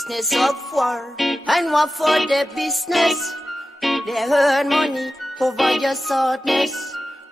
business of war and war for the business. They earn money over your sadness.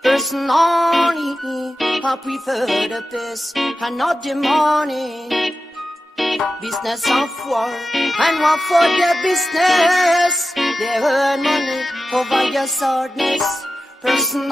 Personally, I prefer the peace and not the money. Business of war and war for the business. They earn money over your sadness. Personally,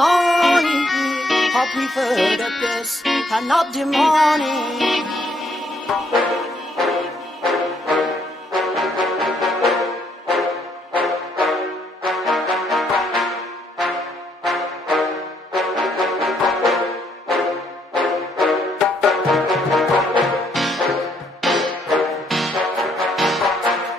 I prefer the peace and not the money.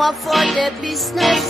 War for the business.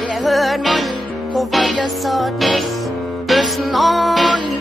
They earn money over your sadness. Personally,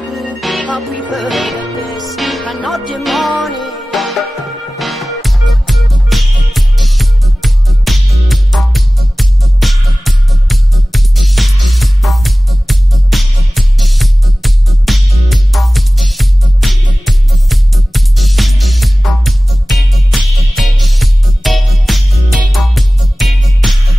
I prefer the best and not the money.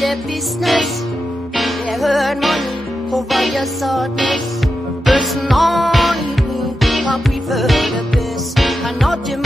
the business. They heard money over your sadness. Personally, I prefer the best. and not the